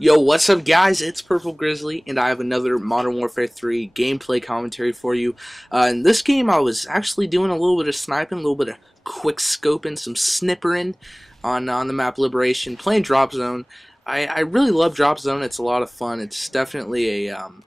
Yo, what's up, guys? It's Purple Grizzly, and I have another Modern Warfare 3 gameplay commentary for you. Uh, in this game, I was actually doing a little bit of sniping, a little bit of quick scoping, some snippering on on the map Liberation, playing Drop Zone. I, I really love Drop Zone. It's a lot of fun. It's definitely a um,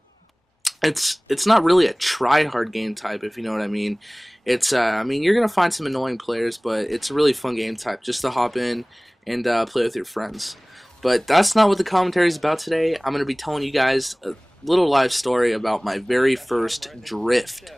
it's it's not really a try hard game type, if you know what I mean. It's uh, I mean you're gonna find some annoying players, but it's a really fun game type just to hop in and uh, play with your friends. But that's not what the commentary is about today. I'm going to be telling you guys a little live story about my very first drift.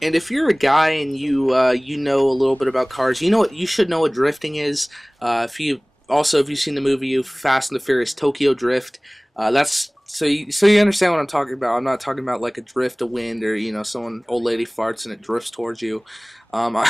And if you're a guy and you uh, you know a little bit about cars, you know what you should know what drifting is. Uh, if you also if you've seen the movie Fast and the Furious Tokyo Drift, uh, that's so you so you understand what I'm talking about. I'm not talking about like a drift of wind or you know someone old lady farts and it drifts towards you. Um, I,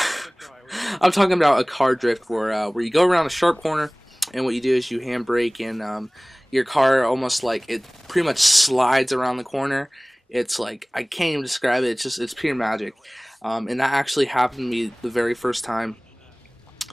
am talking about a car drift where uh, where you go around a sharp corner and what you do is you handbrake and um, your car almost like it pretty much slides around the corner. It's like I can't even describe it. It's just it's pure magic. Um, and that actually happened to me the very first time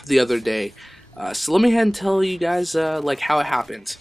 the other day. Uh, so let me ahead and tell you guys uh, like how it happened.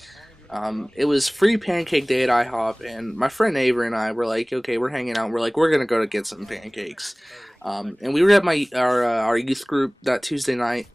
Um, it was free pancake day at IHOP, and my friend Avery and I were like, okay, we're hanging out. We're like, we're gonna go to get some pancakes, um, and we were at my our uh, our youth group that Tuesday night,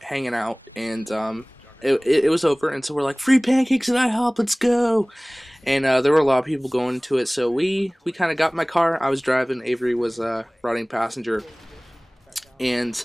hanging out, and um, it, it, was over, and so we're like, free pancakes at IHOP, let's go. And uh, there were a lot of people going to it, so we we kind of got my car. I was driving, Avery was uh, riding passenger, and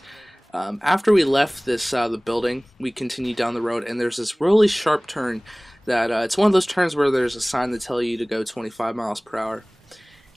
um, after we left this uh, the building, we continued down the road, and there's this really sharp turn that uh, it's one of those turns where there's a sign to tell you to go 25 miles per hour.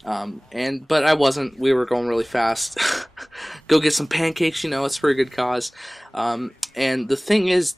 Um, and but I wasn't. We were going really fast. go get some pancakes, you know. It's for a good cause. Um, and the thing is,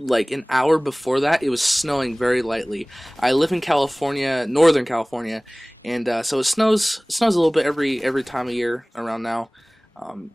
like an hour before that, it was snowing very lightly. I live in California, Northern California, and uh, so it snows it snows a little bit every every time of year around now. Um,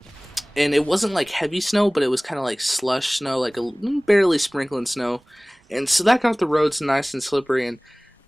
and it wasn't like heavy snow, but it was kind of like slush snow, like a barely sprinkling snow. And so that got the roads nice and slippery. And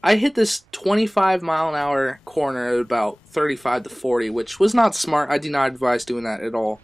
I hit this 25 mile an hour corner at about 35 to 40, which was not smart. I do not advise doing that at all.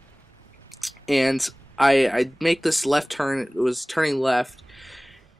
And I I make this left turn. It was turning left,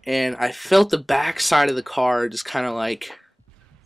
and I felt the back side of the car just kind of like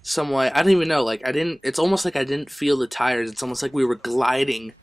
somewhat. I don't even know. Like I didn't. It's almost like I didn't feel the tires. It's almost like we were gliding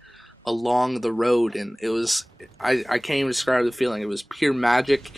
along the road, and it was. I I can't even describe the feeling. It was pure magic.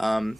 Um,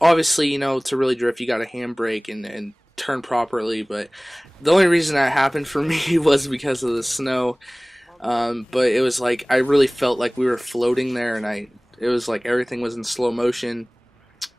obviously, you know, to really drift, you got a handbrake and and turn properly. But the only reason that happened for me was because of the snow. Um, but it was like I really felt like we were floating there, and I it was like everything was in slow motion,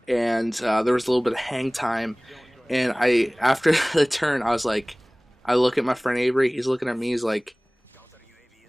and uh, there was a little bit of hang time. And I after the turn, I was like, I look at my friend Avery. He's looking at me. He's like,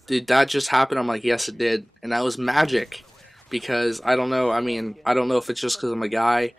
"Did that just happen?" I'm like, "Yes, it did," and that was magic. Because I don't know. I mean, I don't know if it's just because I'm a guy,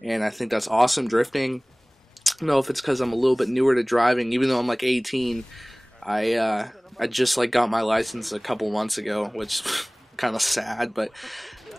and I think that's awesome drifting. I don't know if it's because I'm a little bit newer to driving, even though I'm like 18. I uh, I just like got my license a couple months ago, which kind of sad, but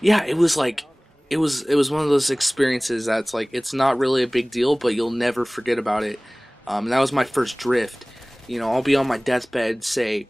yeah, it was like it was it was one of those experiences that's like it's not really a big deal, but you'll never forget about it. Um, and that was my first drift. You know, I'll be on my deathbed, say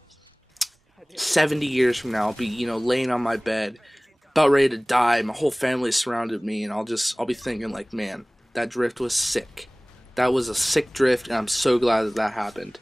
70 years from now, I'll be you know laying on my bed, about ready to die. My whole family surrounded me, and I'll just I'll be thinking like, man, that drift was sick. That was a sick drift, and I'm so glad that that happened.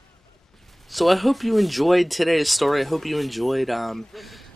So I hope you enjoyed today's story. I hope you enjoyed um,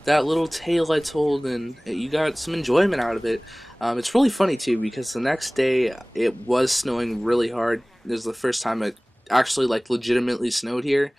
that little tale I told, and you got some enjoyment out of it. Um, it's really funny too because the next day it was snowing really hard. This was the first time it actually like legitimately snowed here,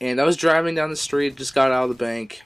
and I was driving down the street, just got out of the bank,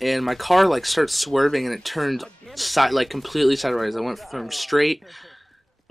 and my car like starts swerving and it turned side like completely sideways. I went from straight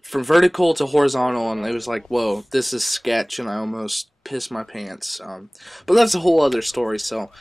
from vertical to horizontal, and it was like, whoa, this is sketch, and I almost pissed my pants. Um, but that's a whole other story. So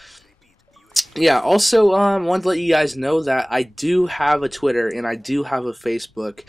yeah. Also, um, wanted to let you guys know that I do have a Twitter and I do have a Facebook.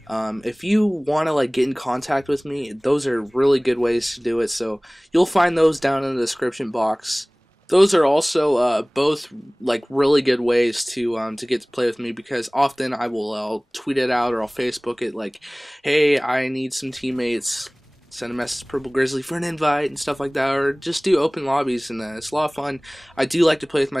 Um, if you want to like get in contact with me, those are really good ways to do it. So you'll find those down in the description box. Those are also uh, both like really good ways to um, to get to play with me because often I will I'll tweet it out or I'll Facebook it like, hey, I need some teammates send a message to Purple Grizzly for an invite and stuff like that, or just do open lobbies, and it's a lot of fun. I do like to play with my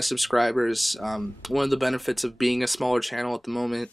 subscribers. Um, one of the benefits of being a smaller channel at the moment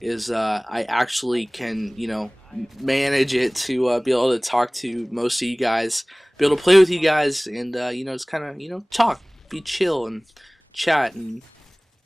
is uh, I actually can, you know, manage it to uh, be able to talk to most of you guys, be able to play with you guys, and uh, you know, just kind of, you know, talk, be chill, and chat, and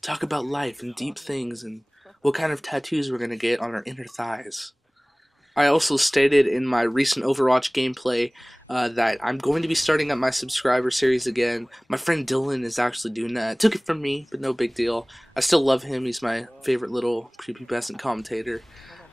talk about life and deep things, and what kind of tattoos we're gonna get on our inner thighs. I also stated in my recent Overwatch gameplay uh, that I'm going to be starting up my subscriber series again. My friend Dylan is actually doing that. Took it from me, but no big deal. I still love him. He's my favorite little prepubescent commentator.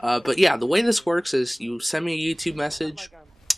Uh, but yeah, the way this works is you send me a YouTube message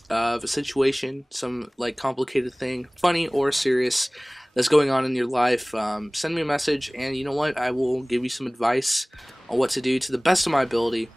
of a situation, some like complicated thing, funny or serious, that's going on in your life. Um, send me a message, and you know what? I will give you some advice on what to do to the best of my ability,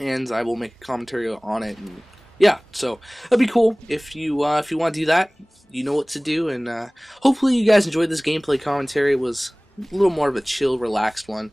and I will make a commentary on it. And yeah, so that'd be cool if you uh, if you want to do that. You know what to do, and uh, hopefully you guys enjoyed this gameplay commentary. It was a little more of a chill, relaxed one.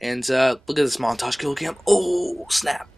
And uh, look at this montage kill cam. Oh snap!